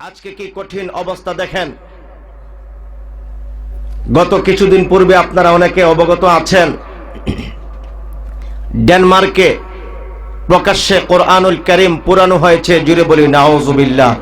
আজকে কি কঠিন অবস্থা দেখেন? গত কিছুদিন পূর্বে আপনারা অনেকে অবগত আছেন। ডেনমার্কে প্রকাশ্যে কোরআনুল করিম পুরানো হয়েছে, জুড়ে বলি নাওজুবিল্লাহ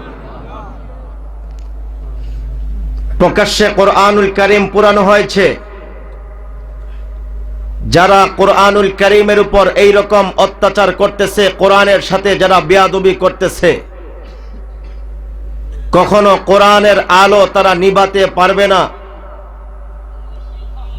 প্রকাশ্যে কোরআনুল করিম পুরানো হয়েছে। যারা কোরআনুল করিমের উপর এই রকম অত্যাচার করতেছে, কোরআনের সাথে যারা বেয়াদবি করতেছে কখনো কোরআনের আলো তারা নিবাতে পারবে না।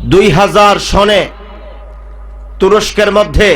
দুই হাজার সনে তুরস্কের মধ্যে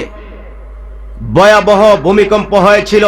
ভয়াবহ ভূমিকম্প হয়েছিল।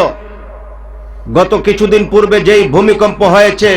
গত কিছুদিন পূর্বে যেই ভূমিকম্প হয়েছে,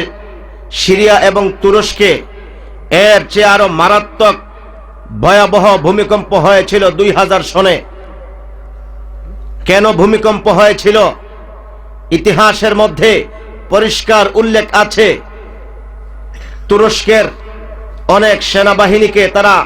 সিরিয়া এবং তুরস্কে, এর চেয়ে আরও মারাত্মক ভয়াবহ ভূমিকম্প হয়েছিল দুই হাজার সনে। কেন ভূমিকম্প হয়েছিল? ইতিহাসের মধ্যে পরিষ্কার উল্লেখ আছে। তুরস্কের অনেক সেনাবাহিনীকে তারা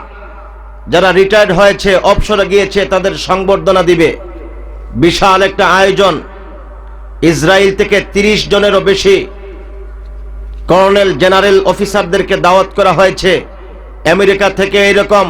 যারা রিটায়ার্ড হয়েছে অবসরে গিয়েছে, তাদের সংবর্ধনা দিবে। বিশাল একটা আয়োজন। ইসরায়েল থেকে তিরিশ জনেরও বেশি কর্নেল জেনারেল অফিসারদেরকে দাওয়াত করা হয়েছে। আমেরিকা থেকে এরকম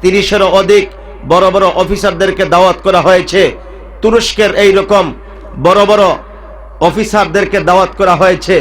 তিরিশেরও অধিক বড় বড় অফিসারদেরকে দাওয়াত করা হয়েছে। তুরস্কের এই রকম বড় বড় অফিসারদেরকে দাওয়াত করা হয়েছে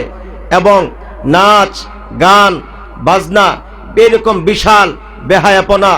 এবং নাচ, গান, বাজনা, এরকম বিশাল বেহায়াপনা,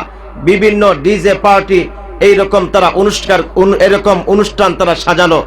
বিভিন্ন ডিজে পার্টি এই রকম তারা অনুষ্ঠান এরকম অনুষ্ঠান তারা সাজানো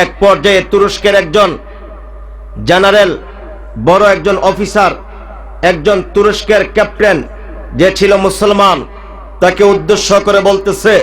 এক পর্যায়ে তুরস্কের একজন জেনারেল, বড় একজন অফিসার, একজন তুরস্কের ক্যাপ্টেন, যে ছিল মুসলমান, তাকে উদ্দেশ্য করে বলতেছে,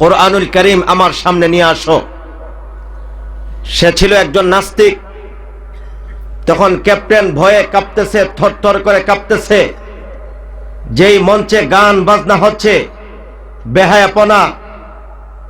কোরআনুল করিম আমার সামনে নিয়ে আসো। সে ছিল একজন নাস্তিক। তখন ক্যাপ্টেন ভয়ে কাঁপতেছে, থরথর করে কাঁপতেছে। যেই মঞ্চে গান বাজনা হচ্ছে, বেহায়াপনা,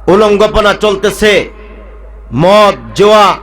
উলঙ্গপনা চলতেছে, মদ, জোয়া,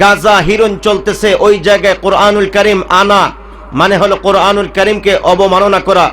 গাজা, হিরণ চলতেছে। ওই জায়গায় কোরআনুল করিম আনা মানে হলো কোরআনুল করিমকে অবমাননা করা।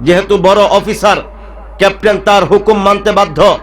যেহেতু বড় অফিসার, ক্যাপ্টেন তার হুকুম মানতে বাধ্য।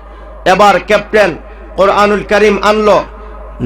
এবার ক্যাপ্টেন কোরআনুল করিম আনলো।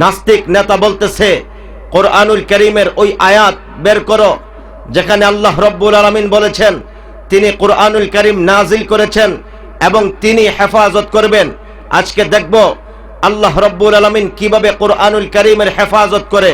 নাস্তিক নেতা বলতেছে, কোরআনুল করিমের ওই আয়াত বের করো, যেখানে আল্লাহ রব্বুল আলমিন বলেছেন, তিনি কোরআনুল করিম নাজিল করেছেন এবং তিনি হেফাজত করবেন। আজকে দেখব আল্লাহ রব্বুল আলমিন কীভাবে কোরআনুল করিমের হেফাজত করে।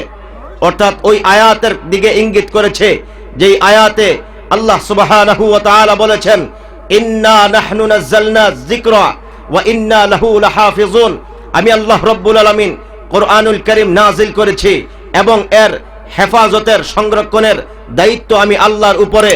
অর্থাৎ ওই আয়াতের দিকে ইঙ্গিত করেছে, যেই আয়াতে আল্লাহ তাআলা বলেছেন, ইন্না নাহনু ইন্না আমি আল্লাহ রব্বুল আলামিন কোরআনুল করিম নাজিল করেছি এবং এর হেফাজতের সংরক্ষণের দায়িত্ব আমি আল্লাহর উপরে।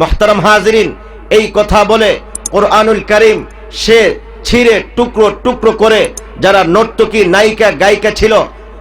মোহতারাম হাজিরিন, এই কথা বলে কোরআনুল করিম সে ছিঁড়ে টুকরো টুকরো করে যারা নর্তকী, নায়িকা, গায়িকা ছিল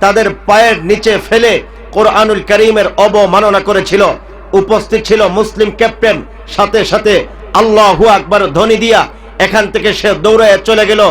তাদের পায়ের নিচে ফেলে কোরআনুল করিমের অবমাননা করেছিল। উপস্থিত ছিল মুসলিম ক্যাপ্টেন, সাথে সাথে আল্লাহু আকবার ধ্বনি দিয়া এখান থেকে সে দৌড়ায় চলে গেল।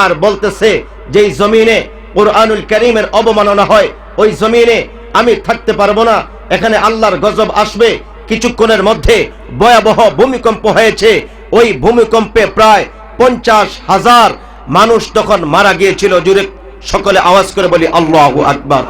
আর বলতেছে, যেই জমিনে কোরআনুল করিমের অবমাননা হয়। ওই জমিনে আমি থাকতে পারব না। এখানে আল্লাহর গজব আসবে। কিছুক্ষণের মধ্যে ভয়াবহ ভূমিকম্প হয়েছে। ওই ভূমিকম্পে প্রায় পঞ্চাশ হাজার মানুষ তখন মারা গিয়েছিল। জুড়ে সকলে আওয়াজ করে বলি, আল্লাহু আকবার।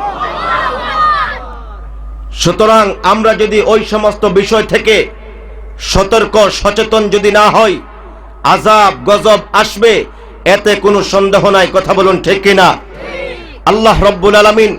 সুতরাং আমরা যদি ওই সমস্ত বিষয় থেকে সতর্ক, সচেতন যদি না হই আজাব গজব আসবে। এতে কোনো সন্দেহ নাই। কথা বলুন ঠিক কিনা? আল্লাহ রব্বুল আলমিন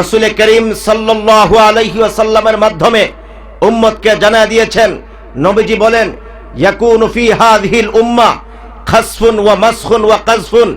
রসুল করিম সাল্লাল্লাহু আলাইহি ওয়াসাল্লামের মাধ্যমে উম্মতকে জানা দিয়েছেন। নবীজি বলেন উম্মাহ খাসফুন ওয়া মাসখুন ওয়া কাযফুন।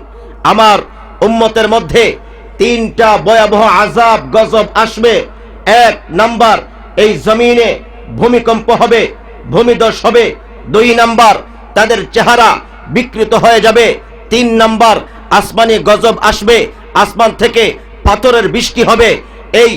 আমার উম্মতের মধ্যে তিনটা ভয়াবহ আজাব গজব আসবে। এক নাম্বার, এই জমিনে ভূমিকম্প হবে, ভূমিদশ হবে। দুই নাম্বার, তাদের চেহারা বিকৃত হয়ে যাবে। তিন নাম্বার, আসমানি গজব আসবে। আসমান থেকে পাথরের বৃষ্টি হবে। এই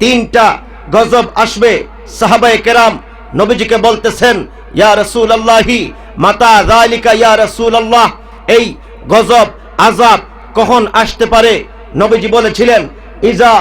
তিনটা গজব আসবে। সাহাবায়ে কেরাম নবীজিকে বলতেছেন, ইয়া রসুল আল্লাহি মাতা জালিকা ইয়া রসুল আল্লাহ এই গজব আজাব কখন আসতে পারে? নবীজি বলেছিলেন, ইজা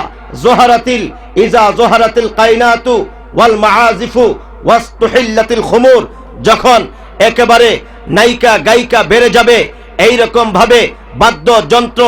জোহারাতিল ইজা জোহারাতিল কাইনাতু ওয়াল মাআজিফু ওয়াস্তুহিল্লাতিল খুমুর। যখন একেবারে নায়িকা গায়িকা বেড়ে যাবে এই রকম ভাবে বাদ্য যন্ত্র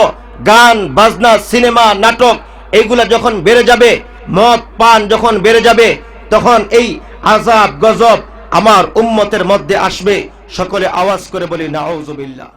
গান, বাজনা, সিনেমা, নাটক, এইগুলা যখন বেড়ে যাবে, মদ, পান যখন বেড়ে যাবে, তখন এই আজাব গজব আমার উম্মতের মধ্যে আসবে। সকলে আওয়াজ করে বলি, নাউজুবিল্লাহ।